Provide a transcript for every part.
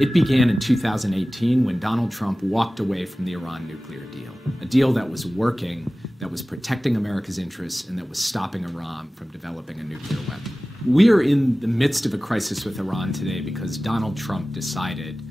It began in 2018 when Donald Trump walked away from the Iran nuclear deal, a deal that was working, that was protecting America's interests, and that was stopping Iran from developing a nuclear weapon. We are in the midst of a crisis with Iran today because Donald Trump decided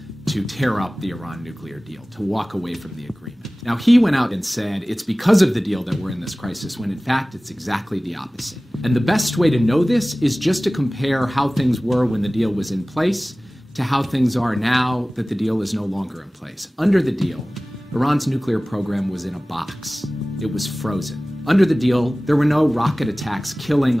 to tear up the Iran nuclear deal, to walk away from the agreement. Now, he went out and said it's because of the deal that we're in this crisis, when in fact it's exactly the opposite. And the best way to know this is just to compare how things were when the deal was in place to how things are now that the deal is no longer in place. Under the deal, Iran's nuclear program was in a box, it was frozen. Under the deal, there were no rocket attacks killing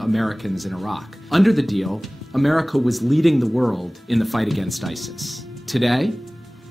Americans in Iraq. Under the deal, America was leading the world in the fight against ISIS. Today,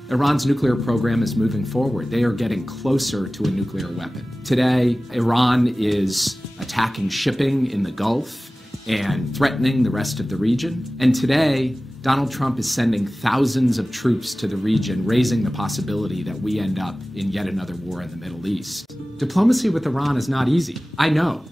Iran's nuclear program is moving forward. They are getting closer to a nuclear weapon. Today, Iran is attacking shipping in the Gulf and threatening the rest of the region. And today, Donald Trump is sending thousands of troops to the region, raising the possibility that we end up in yet another war in the Middle East. Diplomacy with Iran is not easy. I know.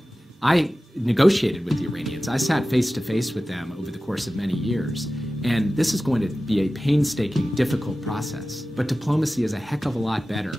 I negotiated with the Iranians. I sat face to face with them over the course of many years. And this is going to be a painstaking, difficult process. But diplomacy is a heck of a lot better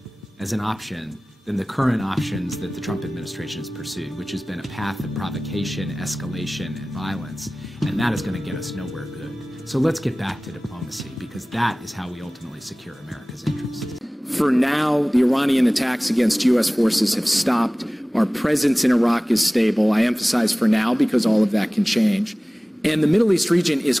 as an option than the current options that the Trump administration has pursued, which has been a path of provocation, escalation, and violence. And that is going to get us nowhere good. So let's get back to diplomacy because that is how we ultimately secure America's interests. For now, the Iranian attacks against U.S. forces have stopped. Our presence in Iraq is stable. I emphasize for now because all of that can change. And the Middle East region is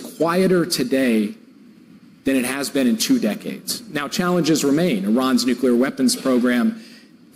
quieter today than it has been in two decades. Now, challenges remain Iran's nuclear weapons program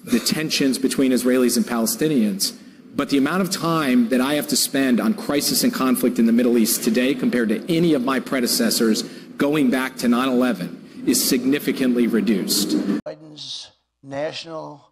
the tensions between Israelis and Palestinians. But the amount of time that I have to spend on crisis and conflict in the Middle East today compared to any of my predecessors going back to 9 11 is significantly reduced. Biden's national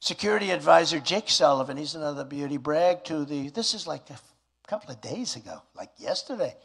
security advisor, Jake Sullivan, he's another beauty, bragged to the, this is like a couple of days ago, like yesterday.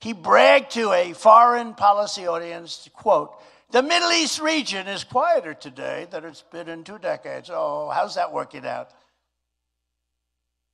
He bragged to a foreign policy audience, to quote, the Middle East region is quieter today than it's been in two decades. Oh, how's that working out?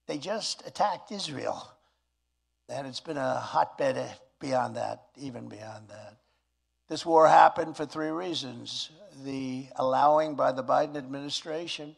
They just attacked Israel. And it's been a hotbed beyond that, even beyond that. This war happened for three reasons the allowing by the Biden administration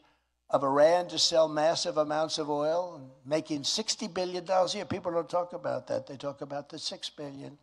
of Iran to sell massive amounts of oil, making $60 billion a year. People don't talk about that. They talk about the $6 billion.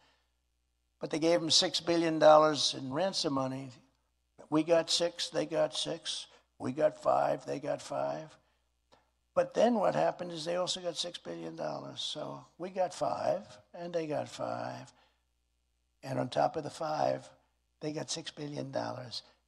But they gave them $6 billion in ransom money. We got six, they got six. We got five, they got five. But then what happened is they also got $6 billion. So we got five, and they got five. And on top of the five, they got $6 billion.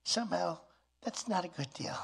Somehow, that's not a good deal.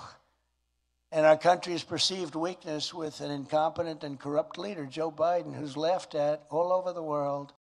And our country's perceived weakness with an incompetent and corrupt leader, Joe Biden, who's laughed at all over the world.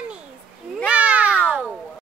Funnies now!